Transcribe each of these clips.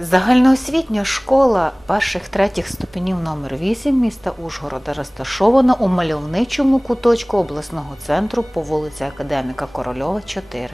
Загальноосвітня школа перших третіх ступенів номер 8 міста Ужгорода розташована у мальовничому куточку обласного центру по вулиці Академіка Корольова, 4.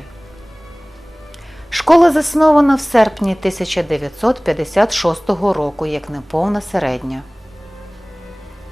Школа заснована в серпні 1956 року як неповна середня.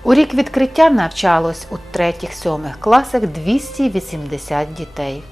У рік відкриття навчалось у 3-7 класах 280 дітей.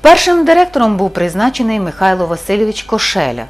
Першим директором був призначений Михайло Васильович Кошеля.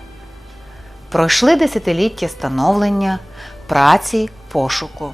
Пройшли десятиліття становлення, праці, пошуку.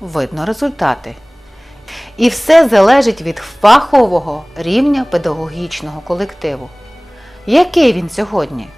Видно результати. І все залежить від фахового рівня педагогічного колективу. Який він сьогодні?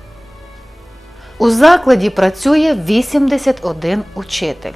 У закладі працює 81 учитель,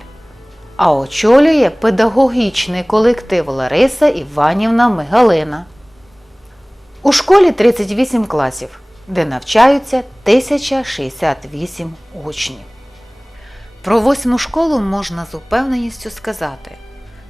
а очолює педагогічний колектив Лариса Іванівна Мигалина. У школі 38 класів, де навчаються 1068 учнів. Про восьму школу можна з упевненістю сказати: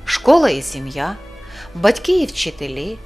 школа і сім'я, батьки і вчителі,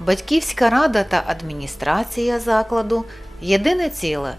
батьківська рада та адміністрація закладу єдине ціле,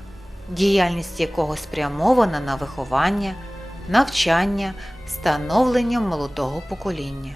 діяльність якого спрямована на виховання, навчання, становлення молодого покоління.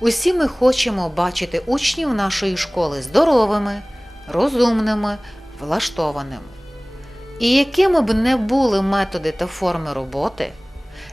Усі ми хочемо бачити учнів нашої школи здоровими, розумними, влаштованими. І якими б не були методи та форми роботи,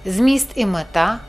зміст і мета,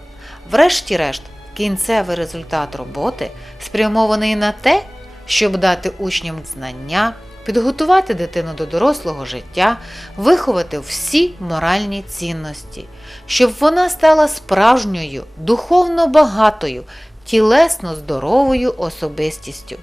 врешті-решт, кінцевий результат роботи спрямований на те, щоб дати учням знання, підготувати дитину до дорослого життя, виховати всі моральні цінності, щоб вона стала справжньою, духовно багатою, тілесно здоровою особистістю,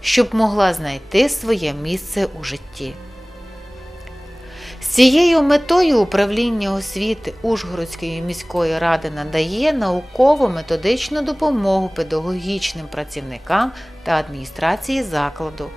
щоб могла знайти своє місце у житті. З цією метою управління освіти Ужгородської міської ради надає науково-методичну допомогу педагогічним працівникам та адміністрації закладу,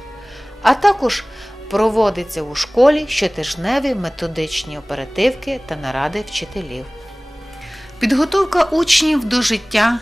а також проводиться у школі щотижневі методичні оперативки та наради вчителів. Підготовка учнів до життя,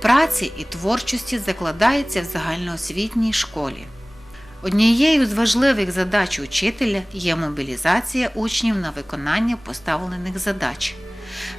праці і творчості закладається в загальноосвітній школі. Однією з важливих задач учителя є мобілізація учнів на виконання поставлених задач,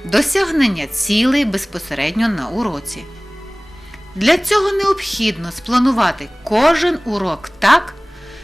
досягнення цілей безпосередньо на уроці. Для цього необхідно спланувати кожен урок так,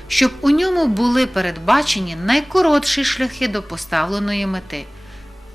щоб у ньому були передбачені найкоротші шляхи до поставленої мети,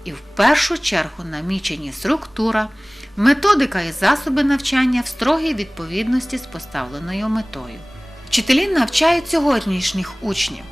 і в першу чергу намічені структура, методика і засоби навчання в строгій відповідності з поставленою метою. Вчителі навчають сьогоднішніх учнів,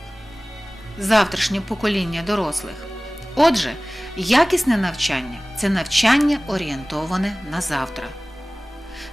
завтрашнє покоління дорослих. Отже, якісне навчання це навчання орієнтоване на завтра.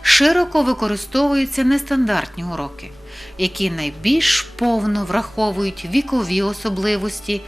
Широко використовуються нестандартні уроки, які найбільш повно враховують вікові особливості,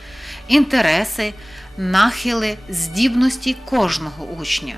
інтереси, нахили, здібності кожного учня.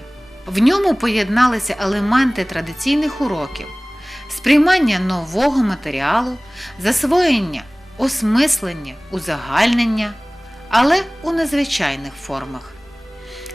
В ньому поєдналися елементи традиційних уроків сприймання нового матеріалу, засвоєння, осмислення, узагальнення, але у незвичайних формах.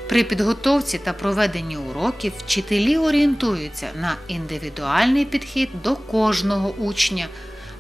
При підготовці та проведенні уроків вчителі орієнтуються на індивідуальний підхід до кожного учня,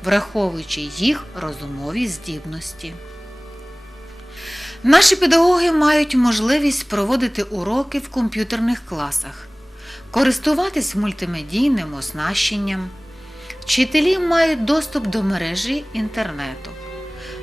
враховуючи їх розумові здібності. Наші педагоги мають можливість проводити уроки в комп'ютерних класах користуватись мультимедійним оснащенням. Вчителі мають доступ до мережі інтернету.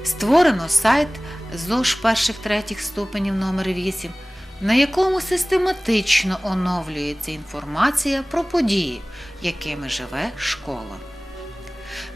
Створено сайт ЗОЖ перших третіх ступенів номер 8 на якому систематично оновлюється інформація про події, якими живе школа.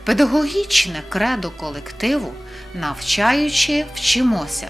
Педагогічне кредо колективу, навчаючи, вчимося,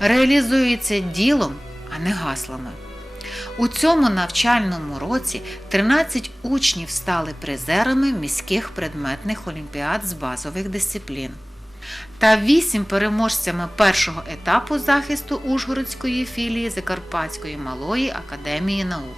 реалізується ділом, а не гаслами. У цьому навчальному році 13 учнів стали призерами міських предметних олімпіад з базових дисциплін та 8 переможцями першого етапу захисту Ужгородської філії Закарпатської малої академії наук.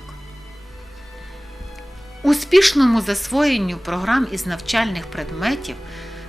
Успішному засвоєнню програм із навчальних предметів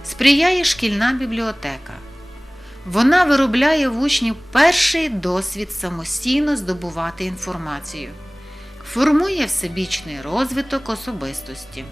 сприяє шкільна бібліотека. Вона виробляє в учнів перший досвід самостійно здобувати інформацію, формує всебічний розвиток особистості.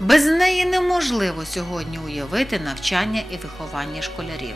Без неї неможливо сьогодні уявити навчання і виховання школярів.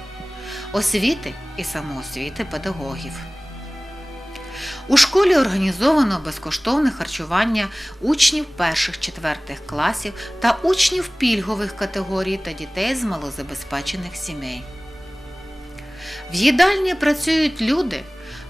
освіти і самоосвіти педагогів. У школі організовано безкоштовне харчування учнів перших-четвертих класів та учнів пільгових категорій та дітей з малозабезпечених сімей. В їдальні працюють люди,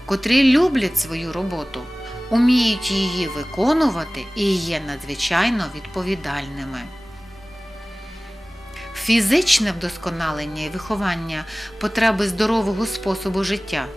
котрі люблять свою роботу, уміють її виконувати і є надзвичайно відповідальними. Фізичне вдосконалення і виховання потреби здорового способу життя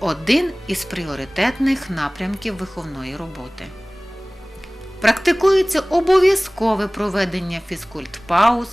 один із пріоритетних напрямків виховної роботи. Практикується обов'язкове проведення фізкульт-пауз,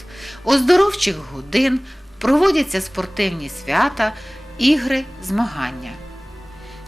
оздоровчих годин, проводяться спортивні свята, ігри, змагання.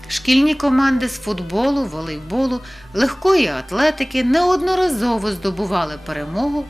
Шкільні команди з футболу, волейболу, легкої атлетики неодноразово здобували перемогу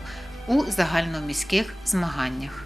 у загальноміських змаганнях.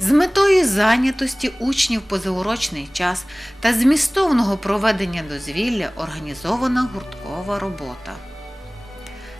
З метою зайнятості учнів позаурочний час та змістовного проведення дозвілля організована гурткова робота.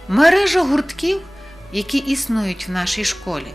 Мережа гуртків, які існують в нашій школі,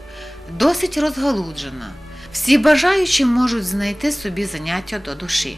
досить розгалуджена. Всі бажаючі можуть знайти собі заняття до душі,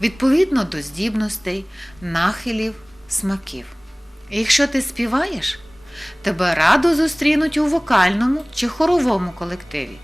відповідно до здібностей, нахилів, смаків. Якщо ти співаєш, тебе радо зустрінуть у вокальному чи хоровому колективі.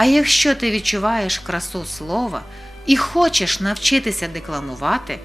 А якщо ти відчуваєш красу слова і хочеш навчитися декламувати,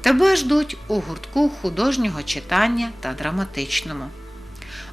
тебе ждуть у гуртку художнього читання та драматичному.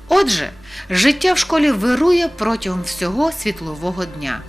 Отже, життя в школі вирує протягом всього світлового дня,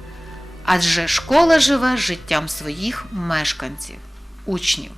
адже школа живе життям своїх мешканців, учнів.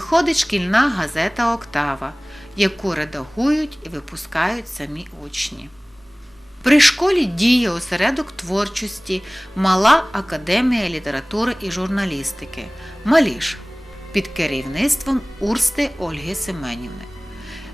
Виходить шкільна газета Октава, яку редагують і випускають самі учні. При школі діє осередок творчості Мала академія літератури і журналістики Маліш під керівництвом Урсти Ольги Семенівни,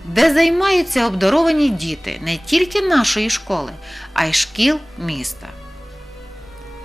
де займаються обдаровані діти не тільки нашої школи, а й шкіл міста.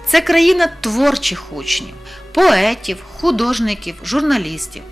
Це країна творчих учнів, поетів, художників, журналістів.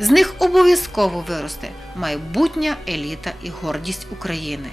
З них обов'язково виросте майбутня еліта і гордість України.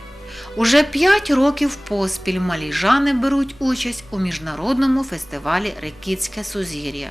Уже 5 років поспіль маліжани беруть участь у міжнародному фестивалі Рекітське Сузір'я.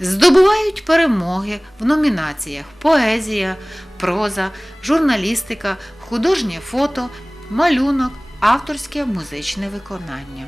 Здобувають перемоги в номінаціях Поезія, проза, журналістика, художнє фото, малюнок, авторське музичне виконання.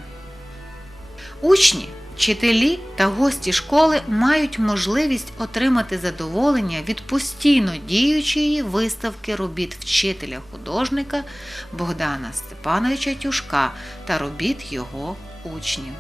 Учні, вчителі та гості школи мають можливість отримати задоволення від постійно діючої виставки робіт вчителя-художника Богдана Степановича Тюшка та робіт його учнів.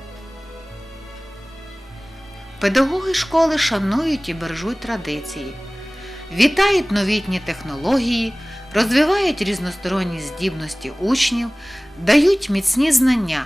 Педагоги школи шанують і бережуть традиції, вітають новітні технології, розвивають різносторонні здібності учнів, дають міцні знання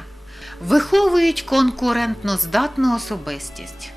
виховують конкурентно здатну особистість.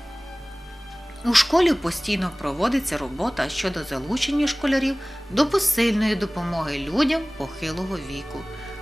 У школі постійно проводиться робота щодо залучення школярів до посильної допомоги людям похилого віку,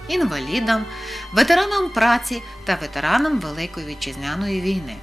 інвалідам, ветеранам праці та ветеранам Великої Вітчизняної війни.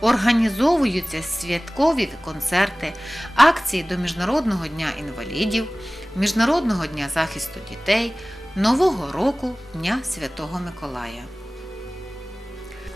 Організовуються святкові концерти, акції до Міжнародного дня інвалідів, Міжнародного дня захисту дітей, Нового року Дня Святого Миколая.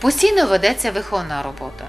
Постійно ведеться виховна робота.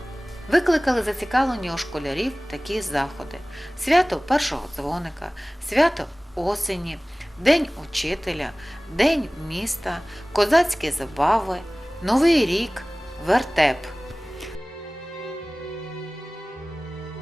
Викликали зацікавлені у школярів такі заходи: свято першого дзвоника, свято осені, День учителя, День міста, козацькі забави, Новий рік, вертеп.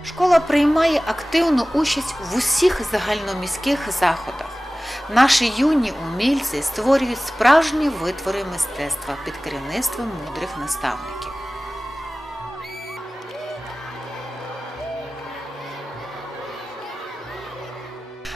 Школа приймає активну участь в усіх загальноміських заходах. Наші юні умільці створюють справжні витвори мистецтва під керівництвом мудрих наставників.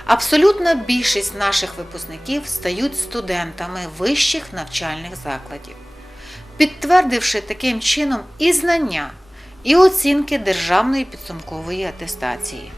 Абсолютна більшість наших випускників стають студентами вищих навчальних закладів, підтвердивши таким чином і знання, і оцінки державної підсумкової атестації,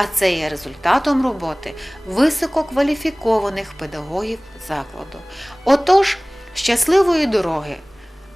а це є результатом роботи висококваліфікованих педагогів закладу. Отож, щасливої дороги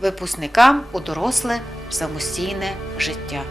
випускникам у доросле самостійне життя.